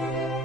Bye.